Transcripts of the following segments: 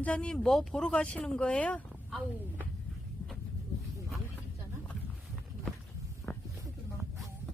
원장님 뭐 보러 가시는 거예요? 아우 지금 안 되겠잖아.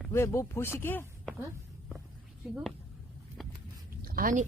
왜 뭐 보시게? 지금? 아니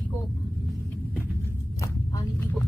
이거 아니 이거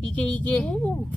이게 이게 오,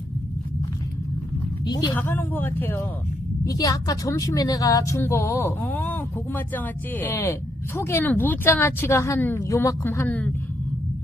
이게 뭐 박아놓은 것 같아요. 이게 아까 점심에 내가 준 거. 어, 고구마 장아찌. 예. 속에는 무장아찌가 한 요만큼 한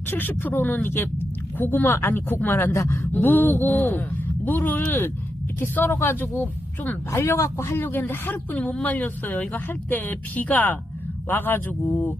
70%는 이게 고구마 아니 고구마란다 무고 응, 응. 무를 이렇게 썰어가지고 좀 말려갖고 하려고 했는데 하루뿐이 못 말렸어요. 이거 할 때 비가 와가지고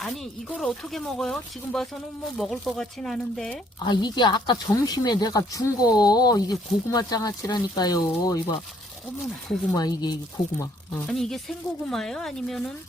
아니 이걸 어떻게 먹어요? 지금 봐서는 뭐 먹을 것 같진 않은데. 아 이게 아까 점심에 내가 준 거 이게 고구마 장아찌라니까요. 이거 어머나. 고구마 이게, 이게 고구마. 어. 아니 이게 생고구마예요? 아니면은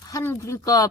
한 그러니까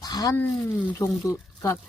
반 정도 그러니까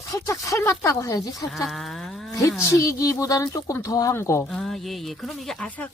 살짝 삶았다고 해야지 살짝 아. 데치기보다는 조금 더한 거. 아, 예, 예. 그럼 이게 아삭한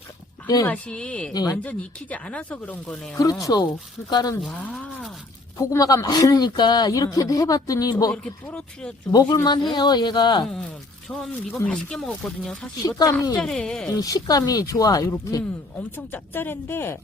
예. 맛이 예. 완전 익히지 않아서 그런 거네요. 그렇죠. 그러니까는 와. 고구마가 많으니까 이렇게도 응, 응. 해봤더니 좀뭐 이렇게 부러뜨려 주 먹을만 해요 얘가 응, 전 이거 음. 맛있게 먹었거든요. 사실 식감이- 이거 짭짤해. 음, 식감이 좋아 이렇게. 음, 엄청 짭짤한데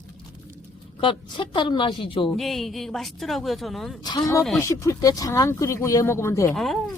그러니까 색다른 맛이죠. 네 이게 맛있더라고요 저는. 장 처음에. 먹고 싶을 때 장 안 끓이고 얘 먹으면 돼. 어,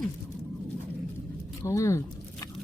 음.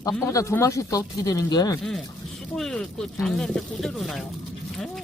아까보다 음. 더 맛있다 어떻게 되는 게. 음, 시골 그 장냄새 그대로 나요. 음.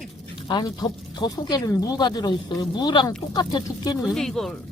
아니 더, 더 속에는 무가 들어있어요. 무랑 똑같아 두께는. 근데 이걸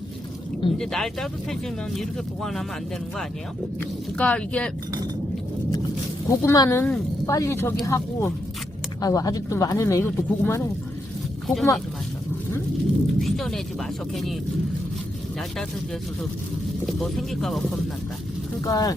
음. 이제 날 따뜻해지면 이렇게 보관하면 안 되는 거 아니에요? 그러니까 이게 고구마는 빨리 저기 하고 아유 아직도 많으네 이것도 고구마네 고구마 휘저내지 마셔. 응? 휘저내지 마셔. 괜히 날 따뜻해져서 뭐 생길까봐 겁난다. 그러니까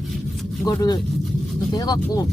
이거를 이렇게 해갖고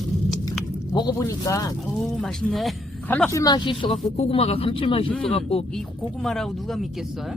먹어보니까 오 맛있네. 감칠맛이 있어갖고 고구마가 감칠맛이 있어갖고 음, 이 고구마라고 누가 믿겠어요?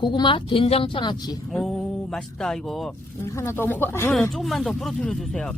고구마 된장 장아찌 오 맛있다 이거. 응, 하나 더 먹어 응, 조금만 더 부러뜨려 주세요.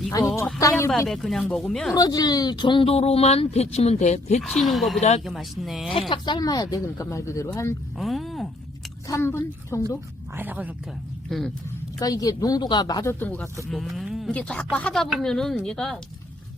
이거 아니, 적당히 하얀 밥에 그냥 먹으면 부러질 정도로만 데치면 돼 데치는 아, 거보다 이게 맛있네. 살짝 삶아야 돼 그러니까 말 그대로 한 음, 3분 정도? 아다가 좋다. 응. 그러니까 이게 농도가 맞았던 것 같아 또 음. 이게 자꾸 하다 보면은 얘가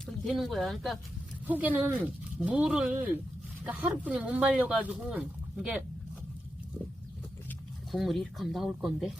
그렇게 되는 거야. 그러니까 속에는 물을 그러니까 하루뿐이 못 말려가지고 이게 국물이 이렇게 하면 나올 건데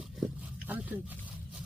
아무튼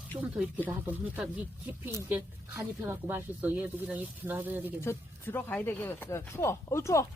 좀 더 이렇게 놔둬. 그러니까 이 깊이 이제 간이 배갖고 맛있어. 얘도 그냥 이렇게 놔둬야 되겠네. 저 들어가야 되겠어. 추워. 어 추워.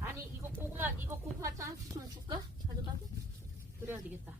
아니 이거 고구마 이거 고구마 짠치 좀 줄까? 가져가게? 그래야 되겠다.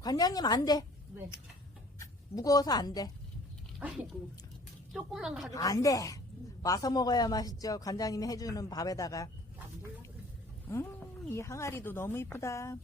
관장님 안 돼. 왜? 무거워서 안 돼. 아이고 조금만 가져가. 안 돼. 와서 먹어야 맛있죠. 관장님이 해주는 밥에다가. 안 몰라. 음, 이 항아리도 너무 이쁘다.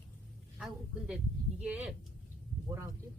아이고 근데 이게 뭐라 그러지?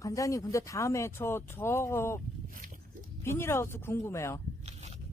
관장님, 근데 다음에 저, 저, 비닐하우스 궁금해요.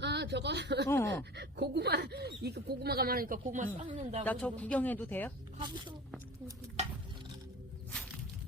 아 저거 응, 고구마 이거 고구마가 많으니까 고구마 응. 썩는다고 나 저 구경해도 돼요? 가보죠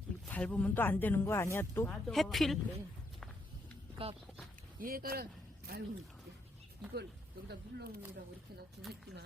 이거 밟으면 또 안 되는 거 아니야, 또? 맞아. 해필? 근데 그러니까 얘가 아유 이걸 여기다 물렁이라고 이렇게 넣긴 했지만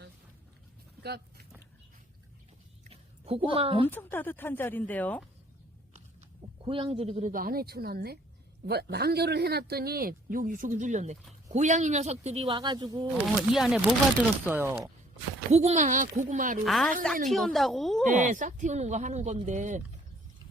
그러니까 고구마 엄청 따뜻한 자리인데요? 고양이들이 그래도 안 해쳐놨네 뭐, 만결을 해놨더니 여기 저기 눌렸네 고양이 녀석들이 와가지고 어, 이 안에 뭐가 들었어요? 고구마 고구마를 아, 싹 싹 내는 거. 튀온다고? 네, 싹 틔우는 거 하는 건데.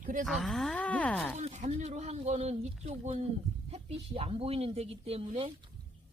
그래서 아, 이쪽은 담요로 한 거는 이쪽은 햇빛이 안 보이는 데기 때문에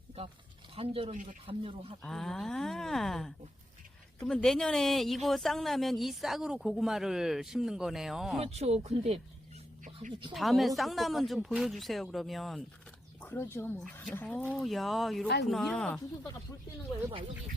그러니까 반절은 이거 담요로 하고 아. 그러면 내년에 이거 싹 나면 이 싹으로 고구마를 심는 거네요. 그렇죠. 근데 아주 추워서 다음에 싹것 나면 좀. 보여주세요, 그러면. 그러죠 뭐. 어, 야, 아이고 이런 이렇구나. 거 주워다가 불 때는 거예요. 봐 여기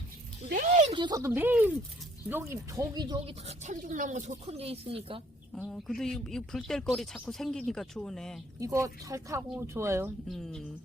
매일 주워도 매일 여기 저기 저기 다 참중나무가 저큰 게 있으니까 어, 근데 이, 이 불뗄 거리 자꾸 생기니까 좋으네. 이거 잘 타고 좋아요. 음.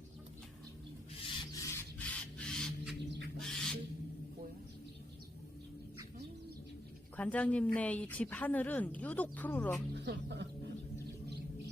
관장님네 이 집 하늘은 유독 푸르러.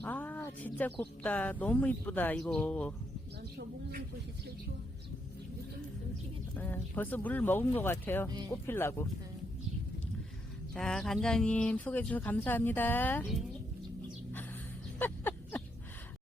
아, 진짜 곱다. 너무 이쁘다, 이거. 난저 먹는 것이 제일 좋아. 예, 벌써 물 먹은 것 같아요. 네. 꽃 필라고. 네. 자, 간장님 소개해 주셔서 감사합니다. 네.